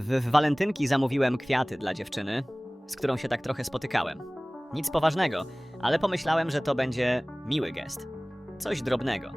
W walentynki zamówiłem kwiaty dla dziewczyny, z którą się tak trochę spotykałem. Nic poważnego, ale pomyślałem, że to będzie miły gest. Coś drobnego.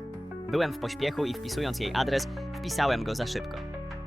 Byłem w pośpiechu i wpisując jej adres, wpisałem go za szybko.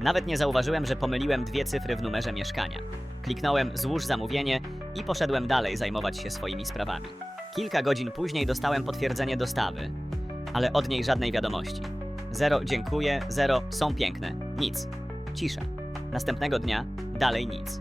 Nawet nie zauważyłem, że pomyliłem dwie cyfry w numerze mieszkania. Kliknąłem złóż zamówienie i poszedłem dalej zajmować się swoimi sprawami. Kilka godzin później dostałem potwierdzenie dostawy, ale od niej żadnej wiadomości. Zero dziękuję, zero są piękne, nic. Cisza. Następnego dnia dalej nic.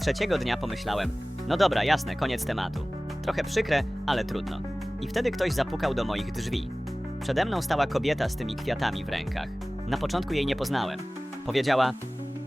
Trzeciego dnia pomyślałem, no dobra, jasne, koniec tematu. Trochę przykre, ale trudno. I wtedy ktoś zapukał do moich drzwi. Przede mną stała kobieta z tymi kwiatami w rękach. Na początku jej nie poznałem. Powiedziała: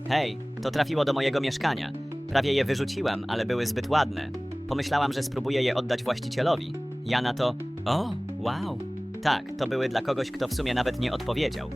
Hej, to trafiło do mojego mieszkania. Prawie je wyrzuciłam, ale były zbyt ładne. Pomyślałam, że spróbuję je oddać właścicielowi. Ja na to: O, wow. Tak, to były dla kogoś, kto w sumie nawet nie odpowiedział.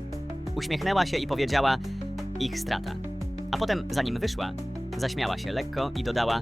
Uśmiechnęła się i powiedziała: Ich strata. A potem, zanim wyszła, zaśmiała się lekko i dodała: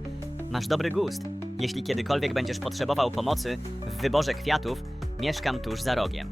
Masz dobry gust. Jeśli kiedykolwiek będziesz potrzebował pomocy w wyborze kwiatów, mieszkam tuż za rogiem.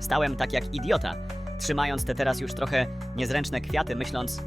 Stałem tak jak idiota, trzymając te teraz już trochę niezręczne kwiaty, myśląc,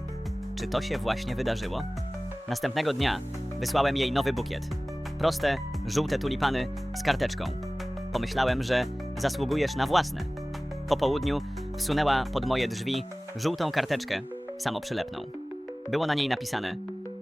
czy to się właśnie wydarzyło? Następnego dnia wysłałem jej nowy bukiet. Proste, żółte tulipany z karteczką. Pomyślałem, że zasługujesz na własne. Po południu wsunęła pod moje drzwi żółtą karteczkę, samoprzylepną. Było na niej napisane: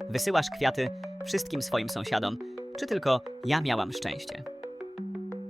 Wysyłasz kwiaty wszystkim swoim sąsiadom, czy tylko ja miałam szczęście.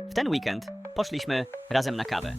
W ten weekend poszliśmy razem na kawę.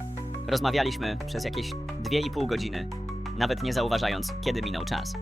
Rozmawialiśmy przez jakieś dwie i pół godziny, nawet nie zauważając, kiedy minął czas.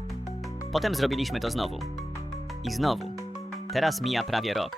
Potem zrobiliśmy to znowu. I znowu. Teraz mija prawie rok.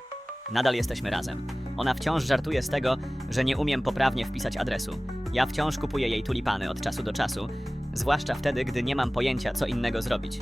Nadal jesteśmy razem. Ona wciąż żartuje z tego, że nie umiem poprawnie wpisać adresu. Ja wciąż kupuję jej tulipany od czasu do czasu, zwłaszcza wtedy, gdy nie mam pojęcia, co innego zrobić.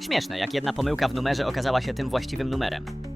Śmieszne, jak jedna pomyłka w numerze okazała się tym właściwym numerem.